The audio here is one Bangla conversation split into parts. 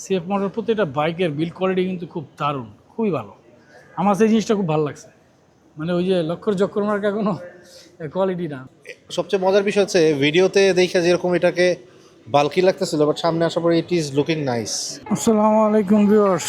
সিএফ মোটর প্রতিটা বাইকের বিল্ড কোয়ালিটি কিন্তু খুব দারুণ খুবই ভালো। আমার সেই জিনিসটা খুব ভালো লাগছে। মানে ওই যে লক্ষর চক্কর মার্কা কোনো কোয়ালিটি না। সবচেয়ে মজার বিষয় হচ্ছে ভিডিওতে দেখে যেরকম এটাকে বালকি লাগতেছিল বাট সামনে আসার পরে ইট ইজ লুকিং নাইস আসসালামু আলাইকুম viewers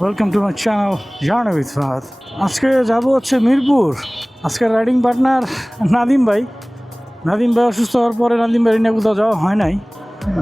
welcome to my channel journey with Fahad আজকে যাব হচ্ছে মিরপুর। আজকে রাইডিং পার্টনার নাদিম ভাই। নাদিম ভাই অসুস্থ হওয়ার পরে নাদিম ভাই নিয়ে কোথাও যাওয়া হয় নাই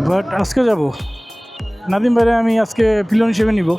বাট আজকে যাব। নাদিম ভাইরে আমি আজকে পিলন হিসেবে নিব।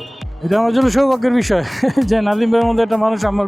এটা আমার জন্য সৌভাগ্যের বিষয় যে নাদিম ভাইয়ের মধ্যে একটা মানুষ আমার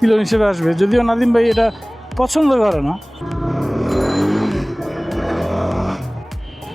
পিলন হিসেবে আসবে। যদিও নাদিম ভাই এটা পছন্দ করে না।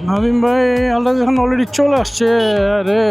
নাদিম ভাই আল্লাহ যখন অলরেডি চলে আসছে, আরে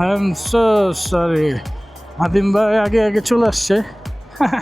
I am so sorry Nadim ভাই আগে আগে চলে আসছে।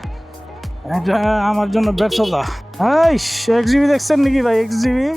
এটা আমার জন্য ব্যর্থতা। হাই এক্সজিবি দেখছেন নাকি ভাই? এক্সজিবি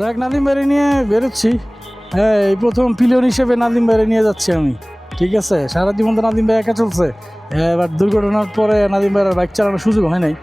দেখ, নাদিম ভাইরে নিয়ে বেরোচ্ছি। হ্যাঁ এই প্রথম পিলিয়ন হিসেবে নাদিম ভাইরে নিয়ে যাচ্ছি আমি। ঠিক আছে? সারা জীবন তো নাদিম ভাই একা চলছে। এবার দুর্ঘটনার পরে নাদিম ভাইয়ের বাইক চালানোর সুযোগ হয় নাই।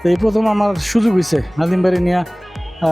তো এই প্রথম আমার সুযোগ হয়েছে নাদিম ভাইরে নিয়ে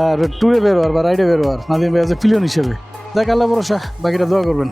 আর ট্যুরে বেরোয়ার বা রাইডে বেরোয়ার নাদিম ভাই আছে পিলিয়ন হিসেবে। দেখ, আল্লাহ ভরসা, বাকিটা দোয়া করবেন।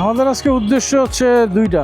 আমাদের আজকে উদ্দেশ্য হচ্ছে দুইটা।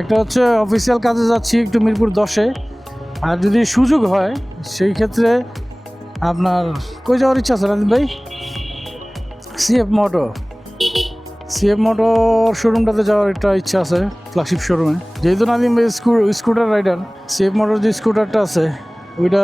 একটা হচ্ছে অফিসিয়াল কাজে যাচ্ছি একটু মিরপুর দশে। আর যদি সুযোগ হয়, সেই ক্ষেত্রে আপনার কই যাওয়ার ইচ্ছা আছে নাদিম ভাই? সিএফ মোটো সিএফ মোটর শোরুমটাতে যাওয়ার একটা ইচ্ছা আছে ফ্ল্যাগশিপ শোরুমে যেহেতু ভাই স্কুটার রাইডার সিএফ মোটর যে স্কুটারটা আছে, ওইটা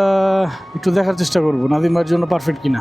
একটু দেখার চেষ্টা করব। নাদিম ভাইয়ের জন্য পারফেক্ট কিনা।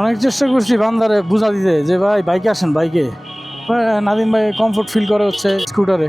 অনেক চেষ্টা করছি বান্দারে বুঝা দিতে যে, ভাই, বাইকে আসেন, বাইকে। নাদিম ভাই কমফোর্ট ফিল করে হচ্ছে স্কুটারে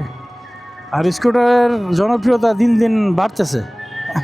আর স্কুটারের জনপ্রিয়তা দিন দিন বাড়তেছে,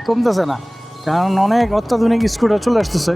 কমতেছে না। কারণ অনেক অত্যাধুনিক স্কুটার চলে আসতেছে।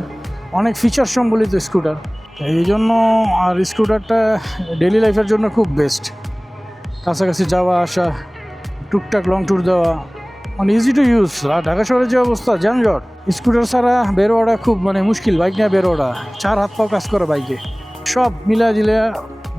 অনেক ফিচার সম্বলিত স্কুটার এই জন্য আর স্কুটারটা ডেলি লাইফের জন্য খুব বেস্ট কাছাকাছি যাওয়া, আসা, টুকটাক লং ট্যুর দেওয়া মানে ইজি টু ইউজ আর ঢাকা শহরের যে অবস্থা, যানজট। স্কুটার ছাড়া বেরোয়াটা খুব মানে মুশকিল বাইক নিয়ে বেরোয়াটা। চার হাত পাও কাজ করে বাইকে সব মিলা জিলে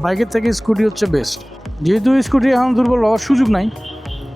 বাইকের থেকে স্কুটি হচ্ছে বেস্ট যেহেতু স্কুটি এখন দুর্বল হওয়ার সুযোগ নাই,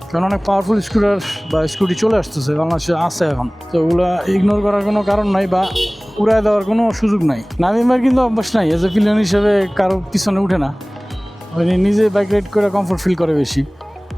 কারণ অনেক পাওয়ারফুল স্কুটার বা স্কুটি চলে আসতেছে, বাংলাদেশে আছে এখন। তো ওগুলা ইগনোর করার কোনো কারণ নাই বা উড়ায় দেওয়ার কোনো সুযোগ নাই। নামিমার কিন্তু অভ্যাস নাই এজ এ পিলিয়ন হিসেবে কারও পিছনে উঠে না। উনি নিজে বাইক রাইড করে কমফোর্ট ফিল করে বেশি।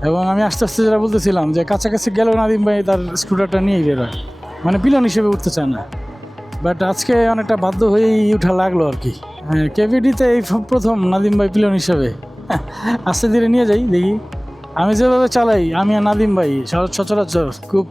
এবং আমি আস্তে আস্তে যেটা বলতেছিলাম যে কাছাকাছি গেলেও নাদিম ভাই তার স্কুটারটা নিয়েই বেরোয় মানে পিলন হিসেবে উঠতে চায় না। বাট আজকে অনেকটা বাধ্য হয়েই উঠা লাগল আর কি। কেভিডিতে এই প্রথম নাদিম ভাই পিলন হিসেবে। আস্তে ধীরে নিয়ে যাই, দেখি। আমি যেভাবে চালাই, আমি আর নাদিম ভাই সচরাচর খুব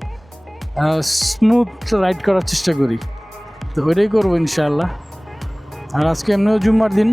স্মুথ রাইড করার চেষ্টা করি। তো ওইটাই করব ইনশাআল্লাহ। আর আজকে এমনিও জুম্মার দিন,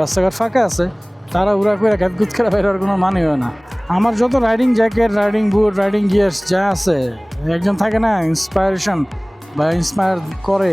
রাস্তাঘাট ফাঁকা আছে তারা উড়া করে গুত করে বেরোর কোনো মানে হয় না। আমার যত riding jacket riding boot riding gears যা আছে, একজন থাকে না ইন্সপায়ারেশন বা ইন্সপায়ার করে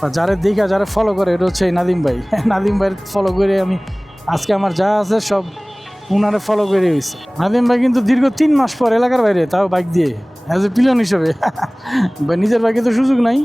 বা যারা দেখা যারা ফলো করে, এটা হচ্ছে নাদিম ভাই। নাদিম ভাই ফলো করে আমি আজকে আমার যা আছে সব উনারে ফলো করে হয়েছে। নাদিম ভাই কিন্তু দীর্ঘ তিন মাস পর এলাকার বাইরে, তাও বাইক দিয়ে অ্যাজ এ পিলিয়ন হিসেবে। বা নিজের বাইকে তো সুযোগ নাই।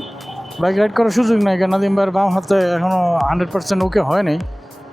বাইক রাইড করার সুযোগ নাই নাদিম ভাইয়ের বাম হাতে এখনও হান্ড্রেড পার্সেন্ট ওকে হয় নাই।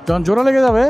যখন জোড়া লেগে যাবে,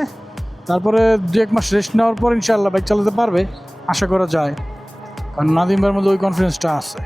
তারপরে দু এক মাস রেস্ট নেওয়ার পর ইনশাল্লাহ বাইক চালাতে পারবে, আশা করা যায়। কারণ নাদিম ভাইয়ের মধ্যে ওই কনফিডেন্সটা আছে।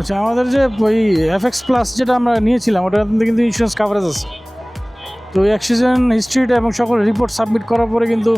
আচ্ছা আমাদের যে ওই এফএক্স প্লাস যেটা আমরা নিয়েছিলাম, ওটার মধ্যে কিন্তু ইন্স্যুরেন্স কাভারেজ আছে। তো ওই অ্যাক্সিডেন্ট হিস্ট্রিটা এবং সকল রিপোর্ট সাবমিট করার পরে কিন্তু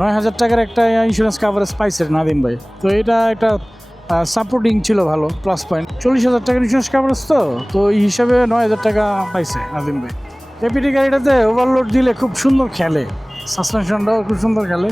নয় হাজার টাকার একটা ইন্স্যুরেন্স কাভারেজ পাইছে নাদিম ভাই। তো এটা একটা সাপোর্টিং ছিল ভালো প্লাস পয়েন্ট চল্লিশ হাজার টাকার ইন্স্যুরেন্স কাভারেজ তো? তো এই হিসাবে নয় হাজার টাকা পাইছে নাদিম ভাই। এপিটি গাড়িটাতে ওভারলোড দিলে খুব সুন্দর খেলে। সাসপেনশনটাও খুব সুন্দর খেলে।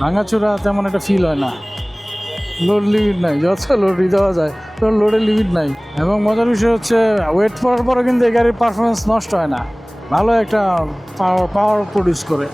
ভাঙাচোরা তেমন একটা ফিল হয় না। লোড লিমিট নাই, যত লোডই দেওয়া যায় তোর লোডের লিমিট নাই। এবং মজার বিষয় হচ্ছে ওয়েট করার পরও কিন্তু এই গাড়ির পারফরমেন্স নষ্ট হয় না। ভালো একটা পাওয়ার পাওয়ার প্রডিউস করে।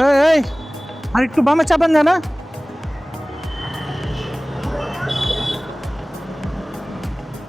এই এই আর একটু বামে চাপেন না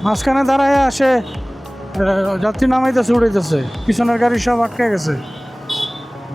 মাঝখানে দাঁড়ায় আসে যাত্রী নামাইতেছে উড়াইতেছে। পিছনের গাড়ি সব আটকে গেছে।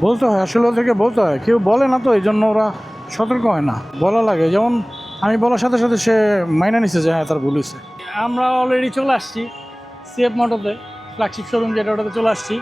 বলতে হয় আসলে ওদেরকে বলতে হয়। কেউ বলে না তো এই জন্য ওরা সতর্ক হয় না। বলা লাগে। যেমন আমি বলার সাথে সাথে সে মাইনা নিছে যে হ্যাঁ তার ভুল হয়েছে আমরা অলরেডি চলে আসছি সিএফ মোটরতে ফ্ল্যাগশিপ শোরুম যেটা ওটাতে চলে আসছি।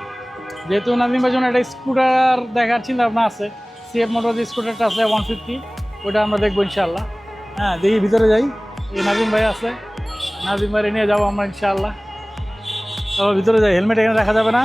যেহেতু নাদিম ভাই একটা স্কুটার দেখার চিন্তা ভাবনা আছে সিএফ মোটর যে স্কুটারটা আছে ওয়ান ফিফটি ওটা আমরা দেখব ইনশাল্লাহ হ্যাঁ দেখি ভিতরে যাই। এই নাজিম ভাই আছে নাজিম ভাই নিয়ে যাব আমরা ইনশাআল্লাহ। চলো ভিতরে যাই হেলমেট এখানে রাখা যাবে না?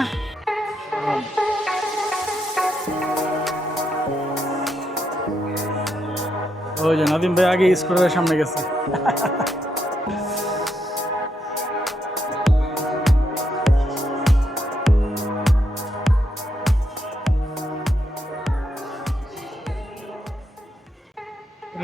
ওই যে নাদিম ভাই আগে স্কুটারের সামনে গেছে।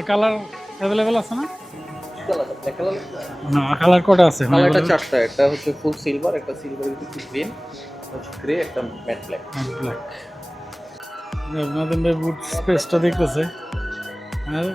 কালার অ্যাভেলেবেল আছে না? না কালার কটা আছে কালারটা চারটা একটা হচ্ছে ফুল সিলভার একটা সিলভার উইথ গ্রিন হচ্ছে গ্রে একটা ম্যাট ব্ল্যাক ব্ল্যাক ভাই বুট স্পেসটা দেখতেছে। হ্যাঁ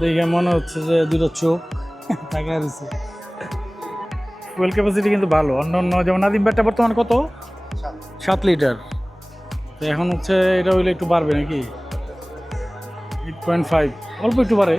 দেখে মনে হচ্ছে যে দুটো চোখ টাকা দিচ্ছে ফুয়েল ক্যাপাসিটি কিন্তু ভালো। অন্য অন্য যেমন নাদিম ব্যাগটা বর্তমানে কত? সাত লিটার। তো এখন হচ্ছে এটা হইলে একটু বাড়বে নাকি? এইট পয়েন্ট ফাইভ অল্প একটু বাড়ে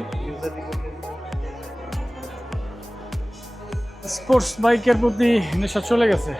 স্পোর্টস বাইকের প্রতি নেশা চলে গেছে।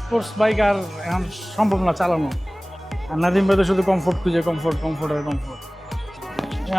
স্পোর্টস বাইক আর এখন সম্ভব না চালানো। আর নাদিম ভাই তো শুধু কমফোর্ট খুঁজে কমফোর্ট কমফোর্ট আর কমফোর্ট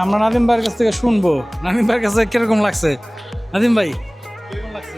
আমরা নাদিম ভাইয়ের কাছ থেকে শুনব। নাদিম ভাইয়ের কাছে কীরকম লাগছে? নাদিম ভাই। লাগছে?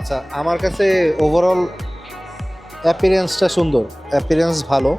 আচ্ছা আমার কাছে ওভারঅল অ্যাপিরিয়েন্সটা সুন্দর। অ্যাপিরিয়েন্স ভালো।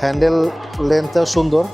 হ্যান্ডেল লেন্থটাও সুন্দর।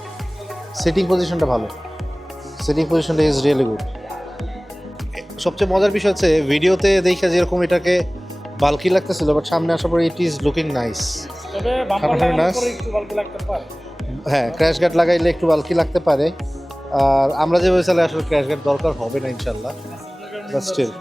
সিটিং পজিশনটা ভালো। সেটিং পজিশনটা ইজ রিয়েলি গুড সবচেয়ে মজার বিষয় হচ্ছে ভিডিওতে দেখে যেরকম এটাকে বালকি লাগতেছিল বাট সামনে আসার পরে ইট ইজ লুকিং নাইস হ্যাঁ ক্র্যাশ গার্ড লাগাইলে একটু বালকি লাগতে পারে। আর আমরা যে চালে আসলে ক্র্যাশ গার্ড দরকার হবে না ইনশাল্লাহ বাট স্টিল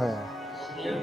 হ্যাঁ।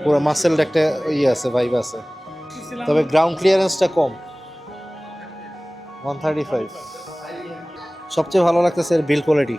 পুরো মাসেল একটা ইয়ে আছে ভাইব আছে। তবে গ্রাউন্ড ক্লিয়ারেন্সটা কম। ওয়ান থার্টি ফাইভ সবচেয়ে ভালো লাগতেছে এর build quality?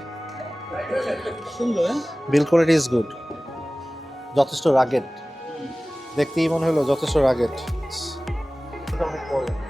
Build quality is good যথেষ্ট রাগেড দেখতেই মনে হলো যথেষ্ট রাগেড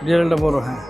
ডিটেলটা বড় হ্যাঁ।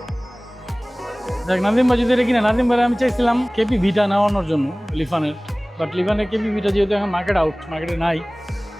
দেখ নাদিম ভাই যদি এটা কিনে নাদিম ভাই আমি চাইছিলাম কেপি ভিটা নেওয়ানোর জন্য লিফানের বাট লিফানের কেপি ভিটা যেহেতু এখন মার্কেট আউট মার্কেটে নাই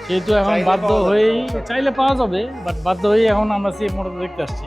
সেহেতু এখন বাধ্য হয়েই চাইলে পাওয়া যাবে বাট বাধ্য হয়েই এখন আমরা সিএফ মোটর দেখতে আসছি।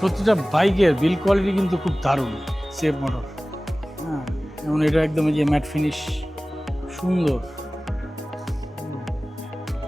প্রতিটা বাইকের বিল কোয়ালিটি কিন্তু খুব দারুণ। সিএফ মোটর হ্যাঁ যেমন এটা একদম যে ম্যাট ফিনিশ সুন্দর।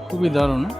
খুবই দারুণ হ্যাঁ?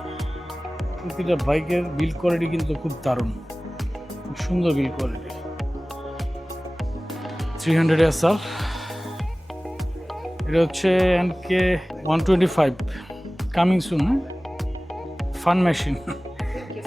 প্রতিটা বাইকের বিল কোয়ালিটি কিন্তু খুব দারুণ। খুব সুন্দর build quality three hundred S R এটা হচ্ছে NK one twenty five coming soon fun machine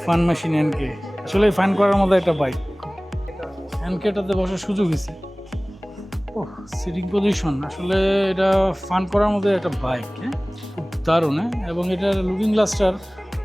fun machine NK আসলে ফান করার মতো একটা বাইক এনকেটাতে বসার সুযোগ হয়েছে ও সিটিং পজিশন আসলে এটা ফান করার মধ্যে একটা বাইক হ্যাঁ? খুব দারুণ হ্যাঁ? এবং এটার লুকিং গ্লাসটার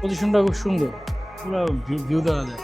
পজিশনটা খুব সুন্দর। পুরো ভিউ দেওয়া যায়।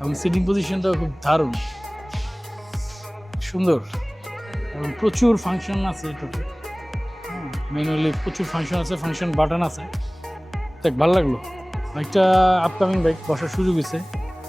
এবং সিটিং পজিশনটাও খুব দারুণ। সুন্দর। এবং প্রচুর ফাংশন আছে এটাতে ম্যানুয়ালি প্রচুর ফাংশন আছে ফাংশন বাটন আছে। দেখ, ভালো লাগল। বাইকটা আপকামিং বাইক বসার সুযোগ হয়েছে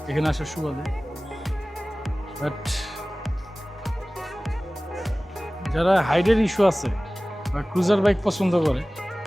এখানে আসার সুবাদে। বাট যারা হাইডের ইস্যু আছে বা ক্রুজার বাইক পছন্দ করে,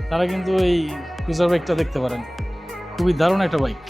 তারা কিন্তু এই ক্রুজার বাইকটা দেখতে পারেন। খুবই দারুণ একটা বাইক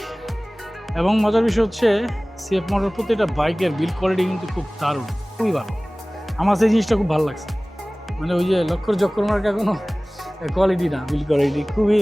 এবং মজার বিষয় হচ্ছে সিএফ মোটর প্রতিটা বাইকের বিল কোয়ালিটি কিন্তু খুব দারুণ, খুবই ভালো। আমার সেই জিনিসটা খুব ভালো লাগছে। মানে ওই যে লক্ষর চক্কর মার্কা কোনো কোয়ালিটি না বিল কোয়ালিটি খুবই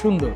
সুন্দর।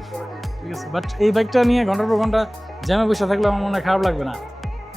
ঠিক আছে? বাট এই বাইকটা নিয়ে ঘণ্টার পর ঘণ্টা জ্যামে বসে থাকলে আমার মনে খারাপ লাগবে না।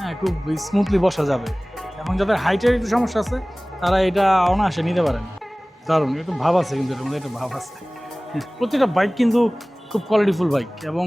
হ্যাঁ খুব স্মুথলি বসা যাবে। এবং যাদের হাইটের একটু সমস্যা আছে তারা এটা অনায়াসে নিতে পারেন। দারুণ একটু ভাব আছে কিন্তু এটার মধ্যে একটা ভাব আছে। প্রতিটা বাইক কিন্তু খুব কোয়ালিটিফুল বাইক এবং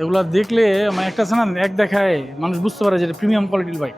এগুলা দেখলে মানে একটা আছে না এক দেখায় মানুষ বুঝতে পারে যে এটা প্রিমিয়াম কোয়ালিটির বাইক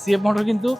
সিএফ মোটর কিন্তু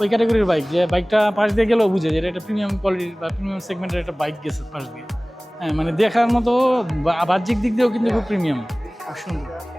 ওই ক্যাটাগরির বাইক যে বাইকটা পাশ দিয়ে গেলেও বুঝে যে এটা একটা প্রিমিয়াম কোয়ালিটির বা প্রিমিয়াম সেগমেন্টের একটা বাইক গেছে পাশ দিয়ে। হ্যাঁ মানে দেখার মতো বাহ্যিক দিক দিয়েও কিন্তু খুব প্রিমিয়াম সুন্দর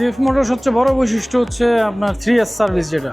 সিএফ মোটর সবচেয়ে বড় বৈশিষ্ট্য হচ্ছে আপনার থ্রি এস সার্ভিস যেটা।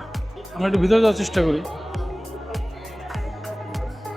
আমরা একটু ভিতরে যাওয়ার চেষ্টা করি।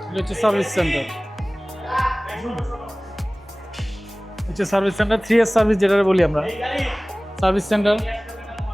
এটা হচ্ছে সার্ভিস সেন্টার হচ্ছে service centre three S service যেটা বলি আমরা। সার্ভিস সেন্টার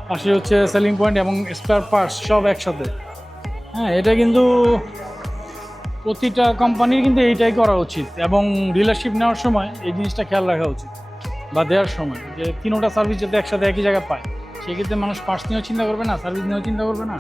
পাশে হচ্ছে সেলিং পয়েন্ট এবং স্পেয়ার পার্টস সব একসাথে। হ্যাঁ এটা কিন্তু প্রতিটা কোম্পানির কিন্তু এইটাই করা উচিত এবং ডিলারশিপ নেওয়ার সময় এই জিনিসটা খেয়াল রাখা উচিত। বা দেওয়ার সময় যে তিনোটা সার্ভিস যাতে একসাথে একই জায়গায় পায়, সেক্ষেত্রে মানুষ পার্টস নিয়েও চিন্তা করবে না সার্ভিস নিয়েও চিন্তা করবে না।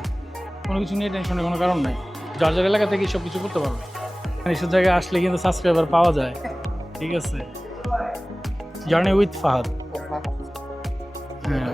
কোনো কিছু নিয়ে টেনশনের কোনো কারণ নাই। যার যার এলাকা থেকে সব কিছু করতে পারবে। এইসব জায়গায় আসলে কিন্তু সাবস্ক্রাইবার পাওয়া যায়। ঠিক আছে? জার্নি উইথ ফাহাদ হ্যাঁ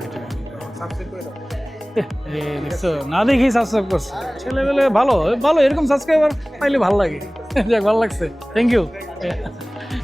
না দেখেই সাবস্ক্রাইব করছে। ছেলেবেলে ভালো ভালো, এরকম সাবস্ক্রাইবার পাইলে ভালো লাগে। যাক, ভালো লাগছে। থ্যাংক ইউ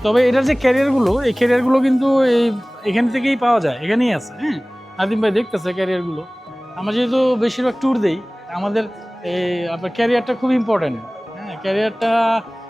তবে এটার যে ক্যারিয়ারগুলো এই ক্যারিয়ারগুলো কিন্তু এই এখান থেকেই পাওয়া যায়, এখানেই আছে হ্যাঁ? আদিম ভাই দেখতেছে ক্যারিয়ারগুলো আমরা যেহেতু বেশিরভাগ ট্যুর দেই, আমাদের এই, আপনার ক্যারিয়ারটা খুব ইম্পর্ট্যান্ট হ্যাঁ? ক্যারিয়ারটা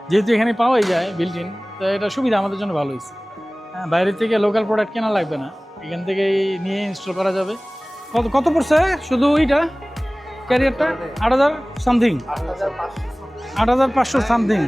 যেহেতু এখানে পাওয়াই যায় ইন তো এটা সুবিধা আমাদের জন্য ভালো হয়েছে। হ্যাঁ বাইরে থেকে লোকাল প্রোডাক্ট কেনা লাগবে না, এখান থেকেই নিয়ে ইনস্টল করা যাবে। কত কত পড়ছে শুধু ওইটা? ক্যারিয়ারটা আট হাজার সামথিং আট হাজার পাঁচশো সামথিং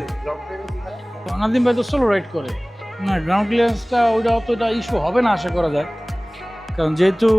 নাদিম ভাই তো সোলো রাইড করে। না গ্রাউন্ড ক্লিয়ারেন্সটা ওইটা অতটা ইস্যু হবে না, আশা করা যায়। কারণ যেহেতু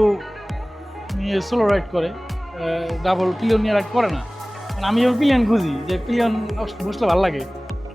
সোলো রাইড করে ডাবল পিলিয়ন নিয়ে রাইড করে না। কারণ আমি যেমন পিলিয়ন খুঁজি, যে পিলিয়ন বসলে ভালো লাগে,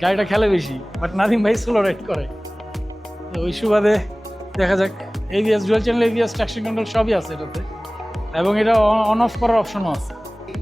গাড়িটা খেলে বেশি বাট নাদিম ভাই সোলো রাইড করে। ওই সুবাদে দেখা যাক ABS dual channel ABS traction control সবই আছে এটাতে। এবং এটা অন অফ করার অপশনও আছে।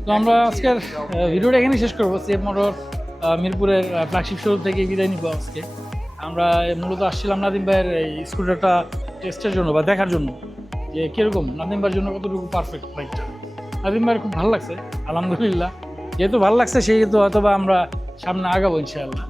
তো আমরা আজকের ভিডিওটা এখানেই শেষ করব। সেফ মোটর মিরপুরের ফ্ল্যাগশিপ শোরুম থেকে বিদায় নিব আজকে। আমরা মূলত আসছিলাম নাদিম ভাইয়ের এই স্কুটারটা টেস্টের জন্য বা দেখার জন্য। যে কীরকম? নাদিম ভাইয়ের জন্য কতটুকু পারফেক্ট বাইকটা নাদিম ভাইয়ের খুব ভালো লাগছে আলহামদুলিল্লাহ। যেহেতু ভালো লাগছে সেহেতু হয়তো বা আমরা সামনে আগাবো ইনশাআল্লাহ।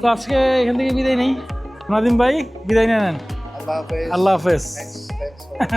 তো আজকে এখান থেকে বিদায় নেই। নাদিম ভাই বিদায় নিয়ে নেন। আল্লাহ হাফেজ। আল্লাহ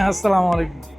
আসসালামু আলাইকুম।